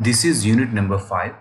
This is unit number 5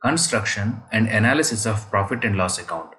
Construction and Analysis of Profit and Loss Account.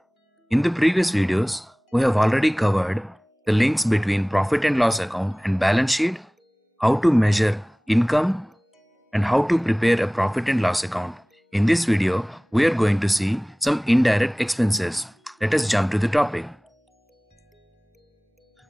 In the previous videos, we have already covered the links between profit and loss account and balance sheet, how to measure income, and how to prepare a profit and loss account. In this video, we are going to see some indirect expenses. Let us jump to the topic.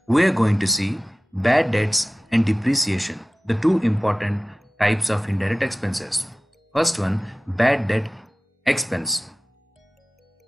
We are going to see bad debts and depreciation, the two important types of indirect expenses. First one, bad debt expense.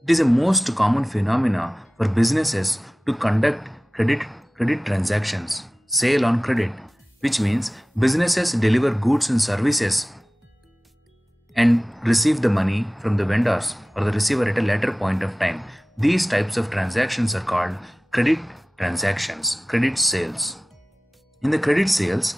It is a most common phenomena for businesses to conduct credit credit transactions, sale on credit, which means businesses deliver goods and services and receive the money from the vendors or the receiver at a later point of time. These types of transactions are called credit transactions, credit sales. In the credit sales,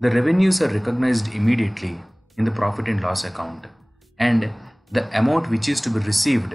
the revenues are recognized immediately in the profit and loss account. And the amount which is to be received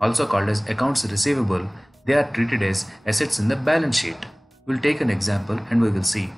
also called as accounts receivable they are treated as assets in the balance sheet. We'll take an example and we will see.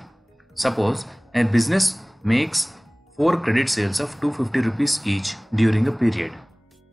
Suppose a business makes four credit sales of 250 rupees each during a period.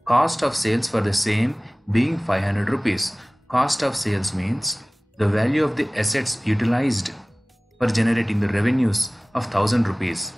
Cost of sales for the same being 500 rupees. Cost of sales means the value of the assets utilized for generating the revenues of 1000 rupees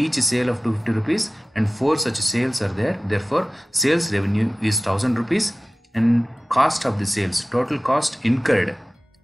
each sale of 250 rupees and four such sales are there. Therefore sales revenue is 1000 rupees and cost of the sales total cost incurred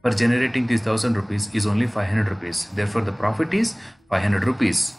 for generating these 1000 rupees is only 500 rupees. Therefore the profit is 500 rupees.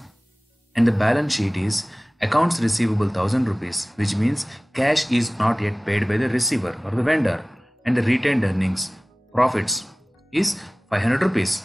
And the balance sheet is accounts receivable 1000 rupees which means cash is not yet paid by the receiver or the vendor. And the retained earnings profits is 500 rupees.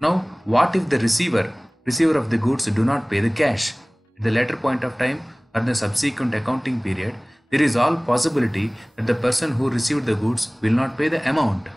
Now what if the receiver receiver of the goods do not pay the cash. At the later point of time or the subsequent accounting period, there is all possibility that the person who received the goods will not pay the amount.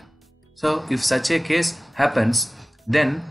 So if such a case happens, then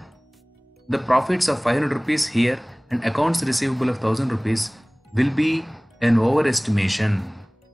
the profits of 500 rupees here and accounts receivable of 1000 rupees will be an overestimation.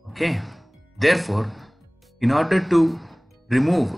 Okay. Therefore, in order to remove,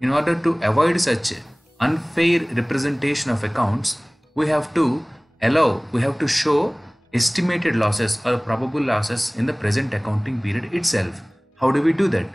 in order to avoid such unfair representation of accounts, we have to allow, we have to show estimated losses or probable losses in the present accounting period itself. How do we do that?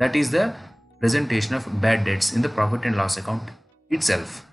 That is the presentation of bad debts in the profit and loss account itself.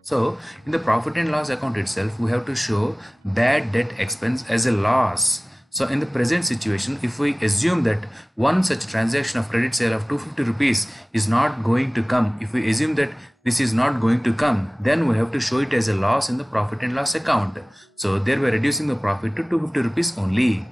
So, in the profit and loss account itself, we have to show bad debt expense as a loss so in the present situation, if we assume that one such transaction of credit sale of 250 rupees is not going to come, if we assume that this is not going to come, then we have to show it as a loss in the profit and loss account. So there we're reducing the profit to 250 rupees only.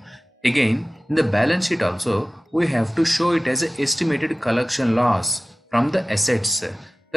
Again, in the balance sheet also, we have to show it as an estimated collection loss from the assets. Uh,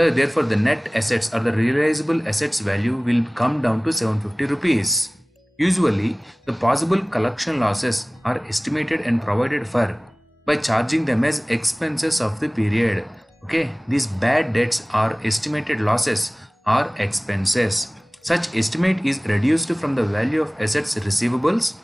therefore, the net assets or the realizable assets value will come down to 750 rupees. Usually, the possible collection losses are estimated and provided for by charging them as expenses of the period. Okay, these bad debts are estimated losses are expenses. Such estimate is reduced from the value of assets receivables,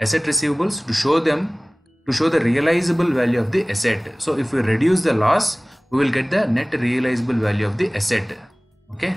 asset receivables to show them to show the realizable value of the asset. So if we reduce the loss, we will get the net realizable value of the asset. Okay.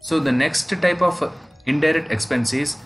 So the next type of indirect expense is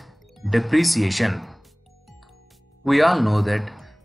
Depreciation We all know that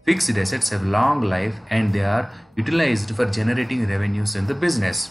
fixed assets have long life and they are utilized for generating revenues in the business.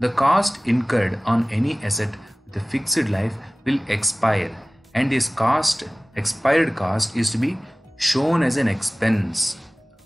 The cost incurred on any asset with a fixed life will expire and this cost, expired cost is to be shown as an expense.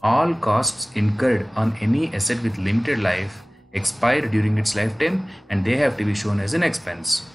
All costs incurred on any asset with limited life expire during its lifetime and they have to be shown as an expense.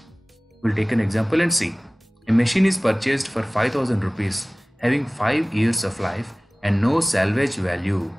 We'll take an example and see. A machine is purchased for 5000 rupees having 5 years of life and no salvage value.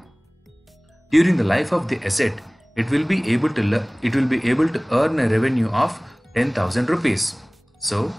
During the life of the asset, it will be able to it will be able to earn a revenue of 10000 rupees. So,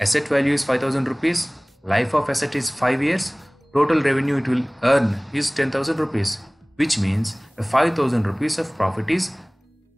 asset value is 5000 rupees, life of asset is 5 years, total revenue it will earn is 10000 rupees, which means 5000 rupees of profit is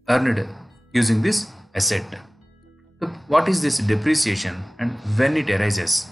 earned using this asset. So what is this depreciation and when it arises?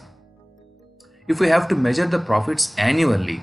If we have to measure the profits annually,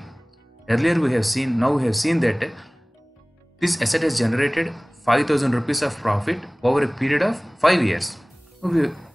earlier we have seen, now we have seen that this asset has generated 5000 rupees of profit over a period of 5 years.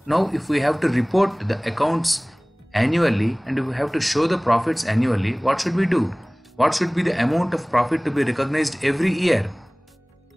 Now if we have to report the accounts annually and we have to show the profits annually, what should we do? What should be the amount of profit to be recognized every year?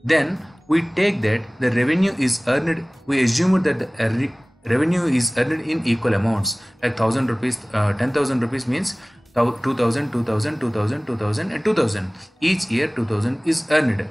Then we take that the revenue is earned, we assume that the revenue is earned in equal amounts like 1000 rupees, uh, 10,000 rupees means 2000, 2000, 2000, 2000 and 2000. Each year 2000 is earned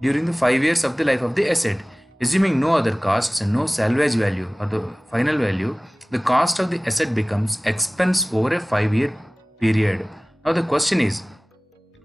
during the 5 years of the life of the asset. Assuming no other costs and no salvage value or the final value, the cost of the asset becomes expense over a 5 year period. Now the question is,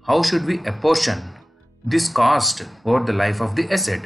how should we apportion this cost over the life of the asset?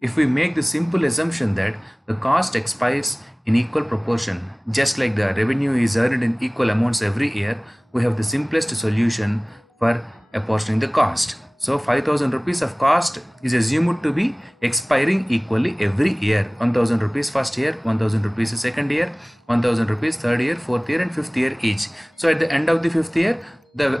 If we make the simple assumption that the cost expires in equal proportion, just like the revenue is earned in equal amounts every year, we have the simplest solution for apportioning the cost. So 5000 rupees of cost is assumed to be expiring equally every year. 1000 rupees first year, 1000 rupees second year, 1000 rupees third year, fourth year and fifth year each. So at the end of the fifth year, the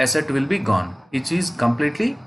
asset will be gone, which is completely,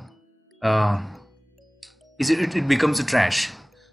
uh, it, it becomes trash.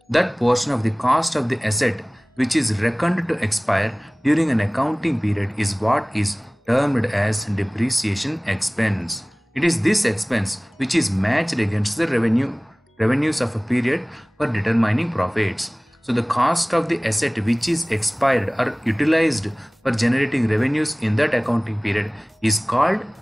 That portion of the cost of the asset which is reckoned to expire during an accounting period is what is termed as depreciation expense. It is this expense which is matched against the revenue revenues of a period for determining profits. So the cost of the asset which is expired or utilized for generating revenues in that accounting period is called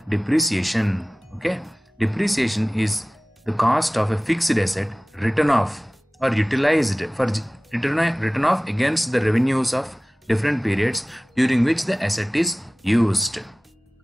depreciation. Okay, depreciation is the cost of a fixed asset written off or utilized for written off against the revenues of different periods during which the asset is used.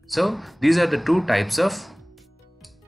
So these are the two types of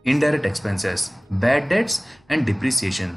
indirect expenses bad debts and depreciation.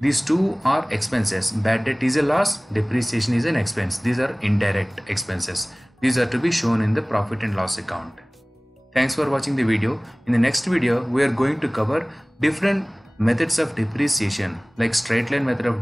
These two are expenses. Bad debt is a loss depreciation is an expense. These are indirect expenses. These are to be shown in the profit and loss account. Thanks for watching the video. In the next video we are going to cover different methods of depreciation like straight line method of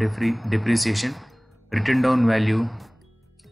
depreciation written down value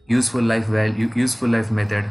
useful life value useful life method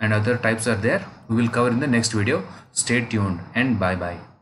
and other types are there. We will cover in the next video. Stay tuned and bye bye